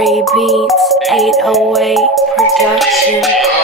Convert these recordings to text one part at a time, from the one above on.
Ray Beats 808 Production.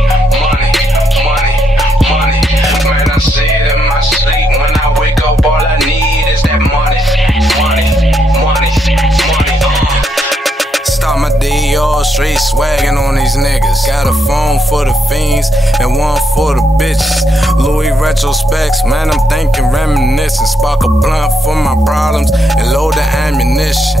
Swagging on these niggas. Got a phone for the fiends and one for the bitches. Louis retrospects, man, I'm thinking reminiscing. Spark a blunt for my problems and load the ammunition.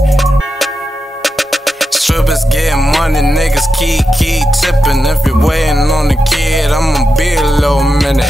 Strippers getting money, niggas keep, keep tipping. If you're waiting on the kid, I'ma be a little minute.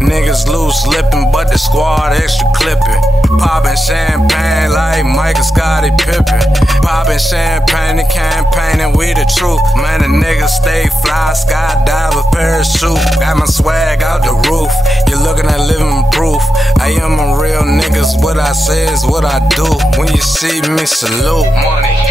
Niggas loose the squad extra clipping. Popping champagne like Mike and Scottie Pippen. Popping champagne and campaigning, we the truth. Man, the niggas stay fly, skydive a parachute. Got my swag out the roof. You're looking at living proof. I am a real niggas. What I say is what I do. When you see me, salute. Money.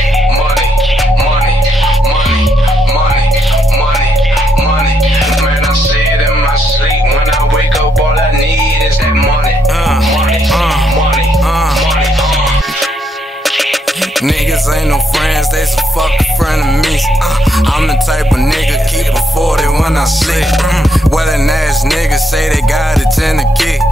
Ain't no friends, they some fucking frenemies. Uh, I'm the type of nigga keep a 40 when I sleep. Mm, well, ass niggas say they got it in the key.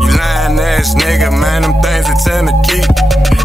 You lying ass nigga, man, them things they tend to keep.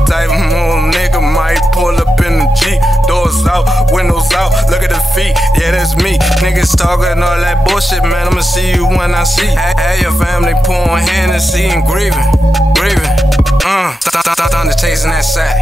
Type of old nigga might pull up in the Jeep. Doors out, windows out, look at the feet. Yeah, that's me. Niggas talking all that bullshit, man. I'ma see you when I see. Have your family pouring Hennessy and grieving, grieving. Uh, thunder chasing that sack.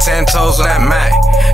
Ten toes on that Mac.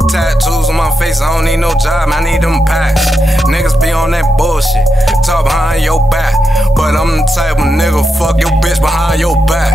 Tattoos on my face, I don't need no job, I need them packs. Niggas be on that bullshit. Talk behind your back. But I'm the type of nigga, fuck your bitch behind your back.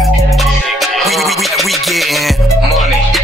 We, we, we, we getting